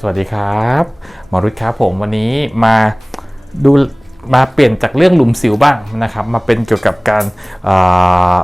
สวัสดีครับหมอรุตครับผมวันนี้มาดูมาเปลี่ยนจากเรื่องหลุมสิวบ้างนะครับ มาเป็นเกี่ยวกับการเอ่อ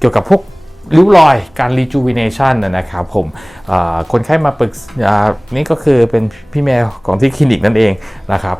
เกี่ยวกับพวกริ้วรอยการ rejuvenation นะนะครับผมคนไข้มาปรึกษานี่ก็คือเป็นพี่แมวของที่คลินิกนั่นเองนะครับ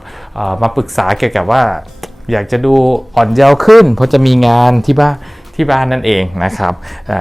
มาปรึกษาเกี่ยวกับว่าอยากจะดูอ่อนเยาว์ขึ้น เพราะจะมีงานที่บ้านที่บ้านนั่นเองนะครับอ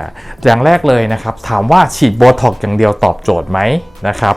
อย่างแรกเลยนะครับ ถามว่าฉีดโบท็อกอย่างเดียวตอบโจทย์ไหมนะครับ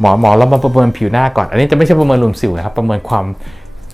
หมอหมอเรามาประเมินผิวหน้าก่อน อันนี้จะไม่ใช่ประเมินหลุมสิวนะครับ ประเมินความ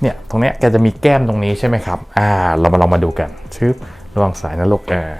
เนี่ยตรงเนี้ยแกจะมีแก้มตรงนี้ใช่ไหมครับอ่าเรามาลองมาดูกันชึบระวังสายนะลูกเออ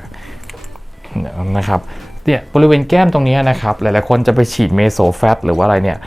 เนี่ยนะครับเนี่ยบริเวณแก้มตรงนี้นะครับหลายๆคนจะไปฉีดเมโซแฟตหรือว่าอะไรเนี่ย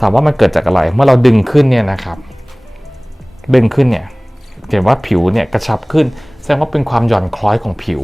ถามว่ามันเกิดจากอะไรเมื่อเราดึงขึ้นเนี่ยนะครับ ดึงขึ้นเนี่ยเห็นว่าผิวเนี่ยกระชับขึ้น แสดงว่าเป็นความหย่อนคล้อยของผิว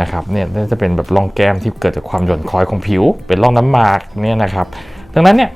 นะครับเนี่ยน่าจะเป็นแบบร่องแก้มที่เกิดจากความหย่อนคล้อยของผิว เป็นร่องน้ำหมากเนี่ยนะครับดังนั้นเนี่ย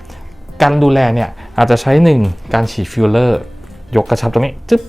การดูแลเนี่ยอาจจะใช้หนึ่งการฉีดฟิลเลอร์ยกกระชับตรงนี้จึ๊บ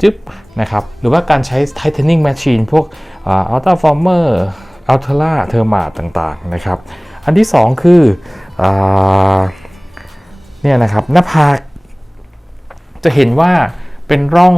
จึ๊บนะครับหรือว่าการใช้ tightening machine พวกอัลต a าฟอร์เมอร์อัลเทล่าเทอร์มาต่างๆนะครับอันที่ 2 คืออเนี่ยนะครับหน้าผากจะเห็นว่าเป็นร่อง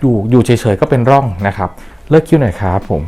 อยู่อยู่เฉยๆก็เป็นร่องนะครับ เลิกคิ้วหน่อยครับผม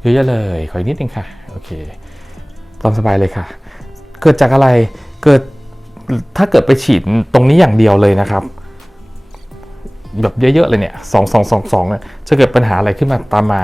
เยอะๆเลยขออีกนิดนึงค่ะโอเคตามสบายเลยค่ะ เกิดจากอะไรเกิดถ้าเกิดไปฉีดตรงนี้อย่างเดียวเลยนะครับแบบเยอะๆเลยเนี่ยสองสองสองสองเนี่ยจะเกิดปัญหาอะไรขึ้นมาตามมา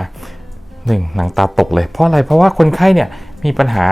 หนึ่งหนังตาตกเลย เพราะอะไรเพราะว่าคนไข้เนี่ยมีปัญหา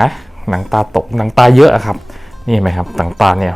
หนังตาตกหนังตาเยอะอะครับ นี่เห็นไหมครับหนังตาเนี่ย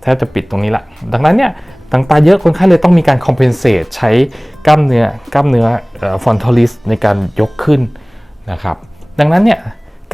แทบจะปิดตรงนี้ละ ดังนั้นเนี่ย ต่างตาเยอะคนไข้เลยต้องมีการ compensate ใช้กล้ามเนื้อกล้ามเนื้อฟอนทอลิสในการยกขึ้นนะครับ ดังนั้นเนี่ย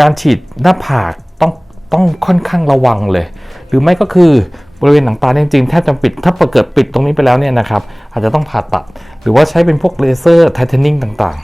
การฉีดหน้าผากต้องต้องค่อนข้างระวังเลย หรือไม่ก็คือบริเวณหนังตาจริงๆแทบจะปิด ถ้าเกิดปิดตรงนี้ไปแล้วเนี่ยนะครับ อาจจะต้องผ่าตัด หรือว่าใช้เป็นพวกเลเซอร์ไทเทนิ่งต่าง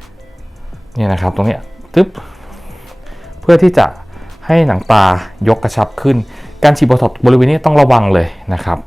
ๆเนี่ยนะครับตรงนี้ตึ๊บเพื่อที่จะให้หนังตายกกระชับขึ้น การฉีดโบท็อกบริเวณนี้ต้องระวังเลยนะครับ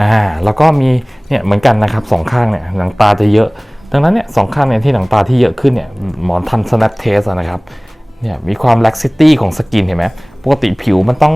อ่าแล้วก็มีเนี่ยเหมือนกันนะครับสองข้างเนี่ยหนังตาจะเยอะ ดังนั้นเนี่ยสองข้างเนี่ยที่หนังตาที่เยอะขึ้นเนี่ยหมอนทัน snap test นะครับเนี่ยมีความ laxity ของสกินเห็นไหมปกติผิวมันต้อง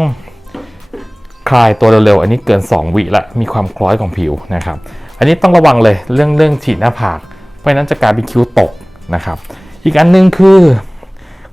คลายตัวเร็วๆ อันนี้เกิน 2 วิละ มีความคล้อยของผิวนะครับ อันนี้ต้องระวังเลยเรื่องเรื่องฉีดหน้าผาก เพราะนั้นจะกลายเป็นคิ้วตกนะครับ อีกอันหนึงคือ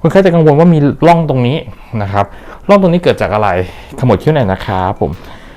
คนไข้จะกังวลว่ามีร่องตรงนี้นะครับ ร่องตรงนี้เกิดจากอะไร ขมวดคิ้วหนนะครับผม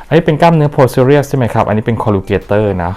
อันนี้เป็นกล้ามเนื้อ posterior ใช่ไหมครับ อันนี้เป็น colligator นะ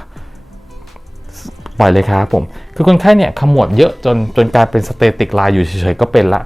ปล่อยเลยครับผม คือคนไข้เนี่ยขมวดเยอะจนจนกลายเป็นสเตติกลน์อยู่เฉยๆก็เป็นละ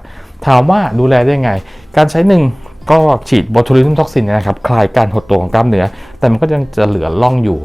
ถามว่าดูแลได้ไง การใช้หนึ่งก็ฉีดบอทูลิซึมท็อกซินนะครับ คลายการหดตัวของกล้ามเนื้อ แต่มันก็ยังจะเหลือร่องอยู่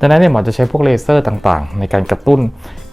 ดังนั้นเนี่ยหมอจะใช้พวกเลเซอร์ต่างๆ ในการกระตุ้น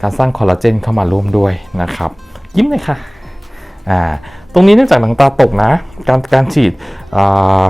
การสร้างคอลลาเจนเข้ามาร่วมด้วยนะครับ ยิ้มเลยค่ะ อ่า ตรงนี้เนื่องจากหนังตาตกนะ การการฉีดอ่า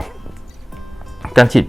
การฉีด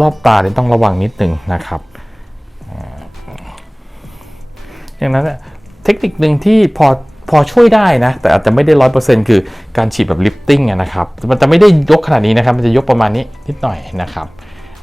รอบตาเนี่ยต้องระวังนิดหนึ่งนะครับอย่างนั้นเทคนิคหนึ่งที่พอพอช่วยได้นะ แต่อาจจะไม่ได้ร้อยเปอร์เซ็นต์คือการฉีดแบบลิฟติ้งนะครับมันจะไม่ได้ยกขนาดนี้นะครับ มันจะยกประมาณนี้นิดหน่อยนะครับ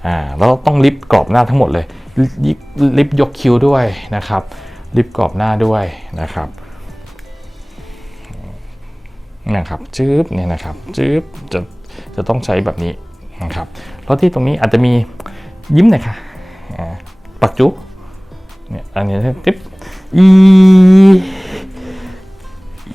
อ่าแล้วต้องลิฟต์กรอบหน้าทั้งหมดเลยลิฟต์ลิฟยกคิ้วด้วยนะครับลิฟต์กรอบหน้าด้วยนะครับนะครับจื๊บเนี่ยนะครับจื๊บจะจะต้องใช้แบบนี้ นะครับแล้วที่ตรงนี้อาจจะมียิ้มหน่อยค่ะปักจุเนี่ยอันนี้ติ๊บอี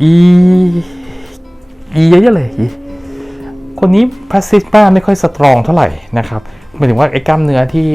อีอีเยอะๆเลยคนนี้พาสซิสป้าไม่ค่อยสตรองเท่าไหร่นะครับหมายถึงว่าไอ้กล้ามเนื้อที่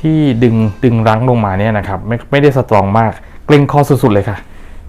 ที่ดึงดึงรั้งลงมาเนี่ยนะครับไม่ไม่ได้สตรองมากเกรงคอสุดๆเลยค่ะ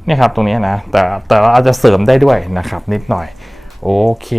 เนี่ยครับตรงนี้นะแต่แต่เราอาจจะเสริมได้ด้วยนะครับนิดหน่อย โอเค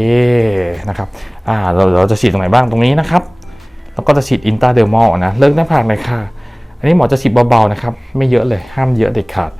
นะครับอ่าเราเราจะฉีดตรงไหนบ้างตรงนี้นะครับ แล้วก็จะฉีดอินตาเดอร์มอลนะเลิกหน้าผากเลยค่ะ อันนี้หมอจะฉีดเบาๆนะครับ ไม่เยอะเลยห้ามเยอะเด็ดขาด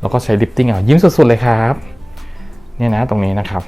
แล้วก็ใช้ลิฟติ้งเอายิ้มสุดๆเลยครับเนี่ยนะตรงนี้นะครับ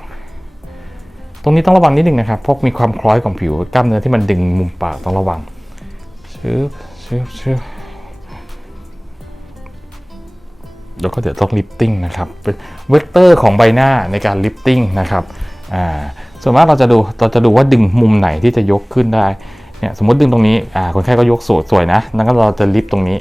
ตรงนี้ต้องระวังนิดนึงนะครับเพราะมีความคล้อยของผิวกล้ามเนื้อที่มันดึงมุมปากต้องระวังชื้อชื้อชื้อแล้วก็เดี๋ยวต้องลิฟติ้งนะครับเป็นเวกเตอร์ของใบหน้าในการลิฟติ้งนะครับ อ่าส่วนมากเราจะดูเราจะดูว่าดึงมุมไหนที่จะยกขึ้นได้เนี่ยสมมติดึงตรงนี้อ่าคนไข้ก็ยกสวยสวยนะแล้วก็เราจะลิฟตรงนี้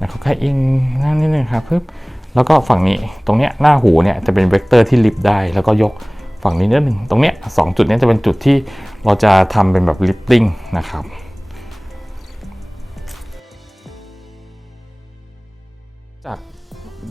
นะคนไข้อิงนั่นนิดนึงครับปึ๊บแล้วก็ฝั่งนี้ตรงเนี้ยหน้าหูเนี่ยจะเป็นเวกเตอร์ที่ลิฟได้ แล้วก็ยกฝั่งนี้นิดนึงตรงเนี้ยสองจุดนี้จะเป็นจุดที่เราจะทำเป็นแบบลิฟติ้งนะครับ จาก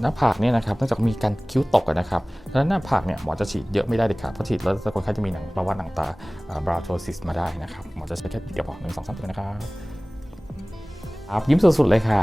หน้าผากเนี่ยนะครับเนื่องจากมีการคิ้วตกนะครับดังนั้นหน้าผากเนี่ยหมอจะฉีดเยอะไม่ได้เด็ดขาดเพราะฉีดแล้วคนไข้จะมีหนังประวัติหนังตาบราโทซิสมาได้นะครับหมอจะใช้แค่เดียวพอหนึ่งสองสามตัวนะครับครับยิ้มสุดๆเลยค่ะ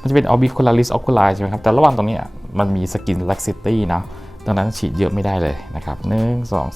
มันจะเป็น orbicularis oculi ใช่ไหมครับ แต่ระหว่างตรงนี้มันมี skin laxity นะดังนั้นฉีดเยอะไม่ได้เลยนะครับหนึ่งสอง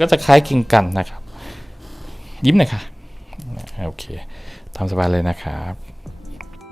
ก็จะคล้ายคลึงกันนะครับ ยิ้มหน่อยค่ะ โอเคทำสบายเลยนะครับ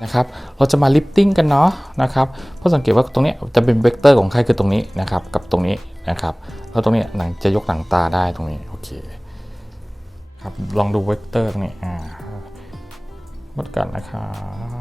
นะครับ เราจะมาลิฟติ้งกันเนาะนะครับ เพราะสังเกตว่าตรงนี้จะเป็นเวกเตอร์ของไข้คือตรงนี้นะครับ กับตรงนี้นะครับ แล้วตรงนี้หนังจะยกหนังตาได้ตรงนี้โอเคครับ ลองดูเวกเตอร์ตรงนี้อ่าวัดกันนะครั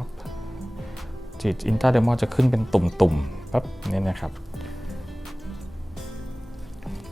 บจิตอินเตาเดมอจะขึ้นเป็นตุ่มๆปั๊บเนี่ยนะครับ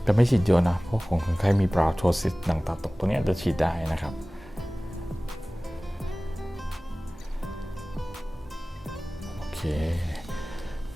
แต่ไม่ฉีดเยอะนะ เพราะของคนไข้มีบราวโทซิสหนังตาตกตัวนี้จะฉีดได้นะครับ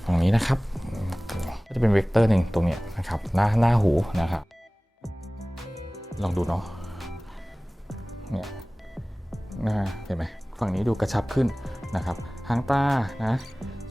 ฝั่งนี้นะครับ ก็จะเป็นเวกเตอร์หนึ่งตรงเนี้ยนะครับ หน้าหน้าหูนะครับ ลองดูเนาะ เนี่ยหน้าเห็นไหมฝั่งนี้ดูกระชับขึ้นนะครับ หางตา นะ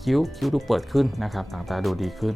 คิ้ว คิ้วดูเปิดขึ้นนะครับหางตาดูดีขึ้น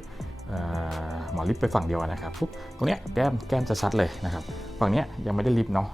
หมอลิฟไปฝั่งเดียวนะครับปุ๊บตรงเนี้ยแก้มแก้มจะชัดเลยนะครับ ฝั่งเนี้ยยังไม่ได้ลิฟเนาะ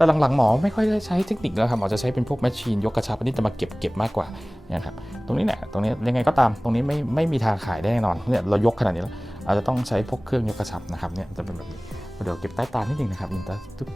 แต่หลังๆหมอไม่ค่อยได้ใช้เทคนิคแล้วครับหมอจะใช้เป็นพวกแมชชีนยกกระชับอันนี้จะมาเก็บเก็บมากกว่านี่ครับตรงนี้เนี่ยตรงนี้ยังไงก็ตามตรงนี้ไม่ไม่มีทางขายได้แน่นอนเนี่ยเรายกขนาดนี้แล้วอาจจะต้องใช้พวกเครื่องยกกระชับนะครับเนี่ยจะเป็นแบบนี้เดี๋ยวเก็บใต้ตานิดนึงนะครับอินเตอร์ตึ๊บ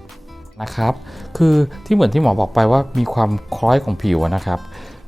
นะครับ คือที่เหมือนที่หมอบอกไปว่ามีความคล้อยของผิวนะครับ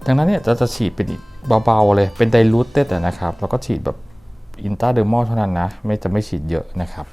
ดังนั้นเนี่ยจะจะฉีดเป็นเบาๆเลยเป็นไดรูทเต็ดนะครับ แล้วก็ฉีดแบบอินตาเดอร์มอลเท่านั้นนะ ไม่จะไม่ฉีดเยอะนะครับ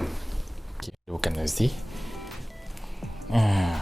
ดูกันหน่อยสิ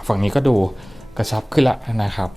ฝั่งนี้ก็ดูกระชับขึ้นละนะครับ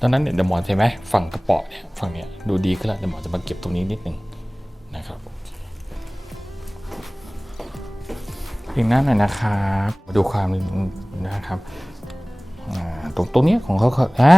ดังนั้นเนี่ยเดี๋ยวหมอนใช่ไหมฝั่งกระเป๋อเนี่ยฝั่งเนี้ยดูดีขึ้นละเดี๋ยวหมอนจะมาเก็บตรงนี้นิดนึงนะครับอีกหน้าหน่อยนะครับมาดูความนะครับตรงตรงนี้ของเขาเขาอ่า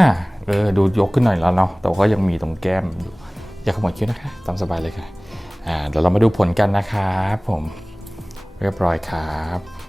เออดูยกขึ้นหน่อยแล้วเนาะแต่ว่าก็ยังมีตรงแก้มอยู่อย่าขมวดคิ้วนะคะตามสบายเลยค่ะอ่าเดี๋ยวเรามาดูผลกันนะครับผมเรียบร้อยครับ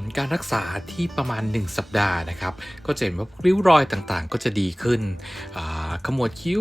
ลการรักษาที่ประมาณ 1 สัปดาห์นะครับ ก็จะเห็นว่าริ้วรอยต่างๆ ก็จะดีขึ้นขมวดคิ้ว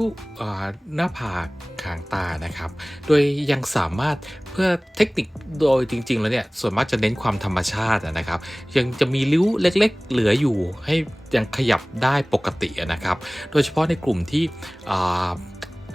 หน้าผากขางตานะครับ โดยยังสามารถเพื่อเทคนิคโดยจริง ๆ แล้วเนี่ยส่วนมากจะเน้นความธรรมชาตินะครับ ยังจะมีริ้วเล็ก ๆ เหลืออยู่ให้ยังขยับได้ปกตินะครับ โดยเฉพาะในกลุ่มที่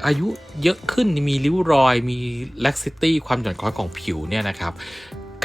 อายุเยอะขึ้นมีริ้วรอยมี laxity ความหย่อนคล้อยของผิวเนี่ยนะครับ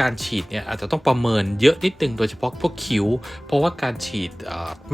การฉีดเนี่ยอาจจะต้องประเมินเยอะนิดนึงโดยเฉพาะพวกคิ้ว เพราะว่าการฉีด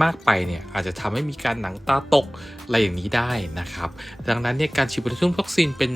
มากไปเนี่ยอาจจะทำให้มีการหนังตาตกอะไรอย่างนี้ได้นะครับ ดังนั้นเนี่ยการฉีดโบทูลินวัคซีนเป็น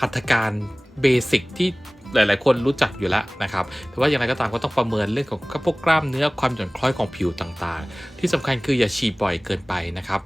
หัตถการเบสิกที่ หลาย ๆ คนรู้จักอยู่แล้วนะครับแต่ว่าอย่างไรก็ตามก็ต้องประเมินเรื่องของพวกกล้ามเนื้อความหย่อนคล้อยของผิวต่าง ๆ ที่สำคัญคืออย่าฉีดบ่อยเกินไปนะครับ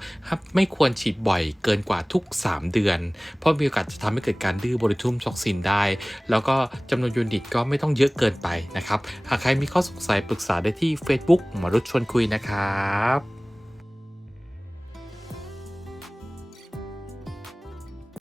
ไม่ควรฉีดบ่อยเกินกว่าทุก 3 เดือน เพราะมีโอกาสจะทำให้เกิดการดื้อบริทุมท็อกซินได้ แล้วก็จำนวนยูนิตก็ไม่ต้องเยอะเกินไปนะครับ หากใครมีข้อสงสัยปรึกษาได้ที่ Facebook หมอรุชชวนคุยนะครับ